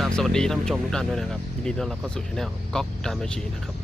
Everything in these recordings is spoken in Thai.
ครับสวัสดีท่านผู้ชมทุกท่านด้วยนะครับยินดีต้อนรับเข้าสู่ช anel ก๊อกดามชีนะครับ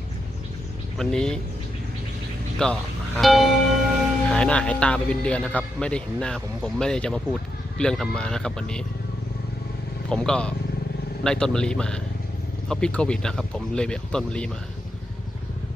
วันนี้ก็หายหายหน้าหายตาไปเป็นเดือนนะครับ ไม่ได้เห็นหน้าผมผมไม่ได้จะมาพูดเรื่องธรรมานะครับ วันนี้ ผมก็ได้ต้นมะลิมาเพราะพิษโควิดนะครับ ผมเลยไปเอาต้นมะลิมา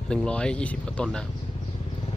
หนึ่งร้อยยี่สิบกว่าต้นนะ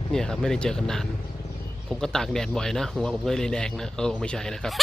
เนี่ยครับ ไม่ได้เจอกันนาน ผมก็ตากแดดบ่อยนะหัวผมก็เลยแดงนะเออไม่ใช่นะครับ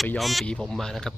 ไปย้อมสีผมมานะครับ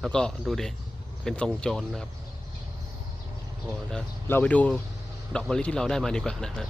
แล้วก็ดูเดเป็นทรงโจรนะครับโอ้นะเราไปดูดอกมะลิที่เราได้มาดีกว่านะฮะ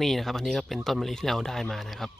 นี่นะครับ อันนี้ก็เป็นต้นมะลิที่เราได้มานะครับ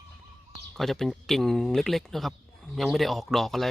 ก็จะเป็นกิ่งเล็ก ๆนะครับ ยังไม่ได้ออกดอกอะไร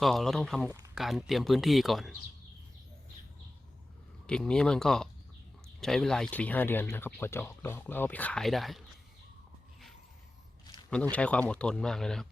ก็เราต้องทำการเตรียมพื้นที่ก่อน กิ่งนี้มันก็ใช้เวลาอีกสี่ห้าเดือนนะครับกว่าจะออกดอกแล้วเอาไปขายได้ มันต้องใช้ความอดทนมากเลยนะครับ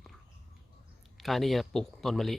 การที่จะปลูกต้นมะลิ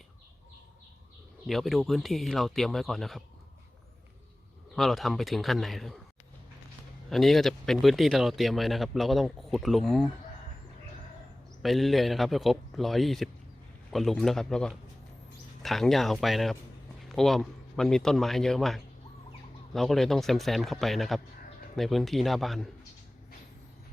เดี๋ยวไปดูพื้นที่ที่เราเตรียมไว้ก่อนนะครับ ว่าเราทำไปถึงขั้นไหนแล้วอันนี้ก็จะเป็นพื้นที่ที่เราเตรียมไว้นะครับ เราก็ต้องขุดหลุมไปเรื่อยๆนะครับให้ครบร้อยยี่สิบกว่าหลุมนะครับ แล้วก็ถางหญ้าออกไปนะครับ เพราะว่ามันมีต้นไม้เยอะมาก เราก็เลยต้องแซมๆเข้าไปนะครับ ในพื้นที่หน้าบ้าน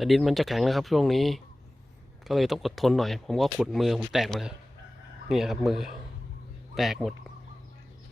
แต่ดินมันจะแข็งนะครับช่วงนี้ ก็เลยต้องอดทนหน่อย ผมก็ขุดมือผมแตกมาแล้วนี่ครับมือแตกหมด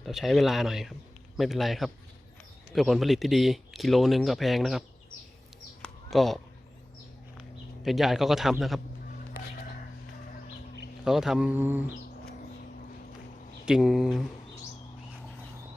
เราใช้เวลาหน่อยครับ ไม่เป็นไรครับ เพื่อผลผลิตที่ดีกิโลนึงก็แพงนะครับ ก็ญาติเขาก็ทำนะครับเขาก็ทำกิ่ง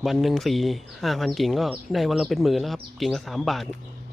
วันหนึ่งสี่ห้าพันกิ่งก็ได้วันละเป็นหมื่นแล้วครับ กิ่งละสามบาท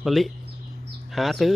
มะลิ หาซื้อ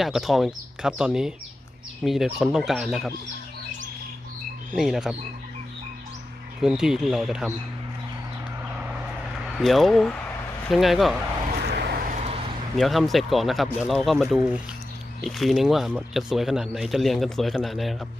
ยากกว่าทองครับ ตอนนี้มีแต่คนต้องการนะครับ นี่นะครับ พื้นที่ที่เราจะทำเดี๋ยวยังไงก็ เดี๋ยวทำเสร็จก่อนนะครับ เดี๋ยวเราก็มาดูอีกทีนึงว่ามันจะสวยขนาดไหนจะเรียงกันสวยขนาดไหนนะครับ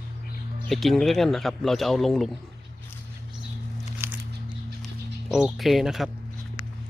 ไอ้กิ่งเล็กนั่นนะครับ เราจะเอาลงหลุม โอเคนะครับ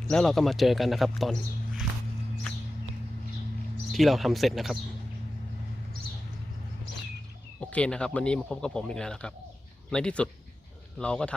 แล้วเราก็มาเจอกันนะครับ ตอน ที่เราทำเสร็จนะครับ โอเคนะครับ วันนี้มาพบกับผมอีกแล้วนะครับ ในที่สุดเราก็ท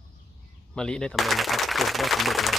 ำมะลิได้สำเร็จนะครับปลูกได้สำเร็จแล้ว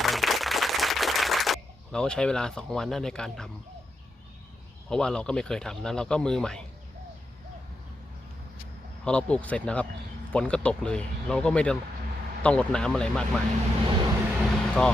เราก็ใช้เวลาสองวันนั่นในการทำเพราะว่าเราก็ไม่เคยทำนะเราก็มือใหม่ พอเราปลูกเสร็จนะครับฝนก็ตกเลย เราก็ไม่ได้ต้องรดน้ำอะไรมากมาย ก็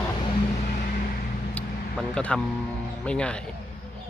มันก็ทำไม่ง่าย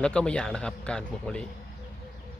แล้วก็ไม่ยากนะครับ การปลูกมะลิ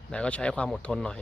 แต่ก็ใช้ความอดทนหน่อย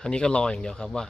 อันนี้ก็รออย่างเดียวครับว่า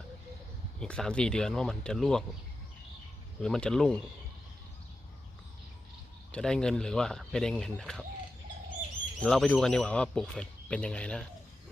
อีกสามสี่เดือนว่ามันจะร่วง หรือมันจะรุ่ง จะได้เงินหรือว่าไม่ได้เงินนะครับ เราไปดูกันดีกว่าว่าปลูกเสร็จเป็นยังไงนะ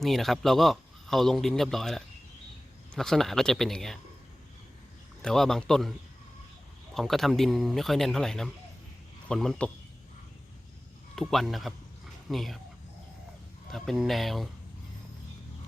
นี่นะครับ เราก็เอาลงดินเรียบร้อยแล้วลักษณะก็จะเป็นอย่างเงี้ย แต่ว่าบางต้น ผมก็ทำดินไม่ค่อยแน่นเท่าไหร่นะฝนมันตก ทุกวันนะครับ นี่ครับถ้าเป็นแนว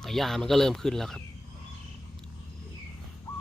แต่หญ้ามันก็เริ่มขึ้นแล้วครับ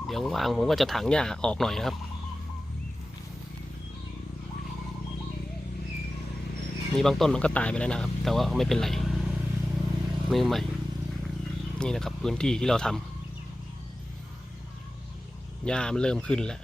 เดี๋ยวว่างผมก็จะถังหญ้าออกหน่อยนะครับ มีบางต้นมันก็ตายไปแล้วนะครับ แต่ว่าไม่เป็นไรมือใหม่ นี่นะครับ พื้นที่ที่เราทำหญ้ามันเริ่มขึ้นแล้ว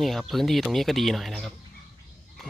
นี่ครับพื้นที่ตรงนี้ก็ดีหน่อยนะครับ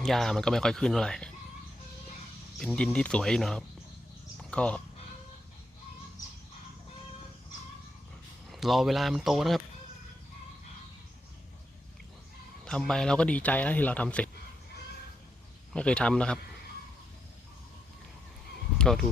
หญ้ามันก็ไม่ค่อยขึ้นเท่าไหร่เป็นดินที่สวยอยู่นะครับ ก็รอเวลามันโตนะครับทำไปเราก็ดีใจนะที่เราทำเสร็จ ไม่เคยทำนะครับ ก็ดู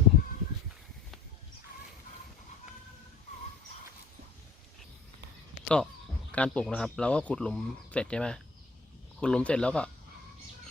ก็ การปลูกนะครับ เราก็ขุดหลุมเสร็จใช่ไหมขุดหลุมเสร็จแล้วก็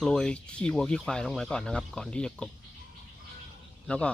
โรยขี้วัวขี้ควายลงไปก่อนนะครับ ก่อนที่จะกบ แล้วก็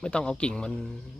ไม่ต้องเอากิ่งมัน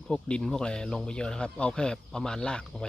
พวกดินพวกอะไรลงไปเยอะนะครับ เอาแค่ประมาณรากลงไป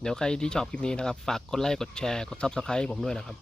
เดี๋ยวใครที่ชอบคลิปนี้นะครับ ฝากกดไลค์กดแชร์กดซับสไครต์ผมด้วยนะครับ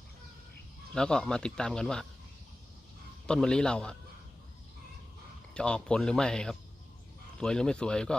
แล้วก็มาติดตามกันว่า ต้นมะลิเราอะ จะออกผลหรือไม่ครับ สวยหรือไม่สวยก็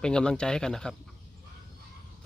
เป็นกำลังใจให้กันนะครับ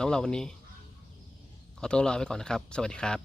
แล้วเราวันนี้ ขอตัวลาไปก่อนนะครับ สวัสดีครับ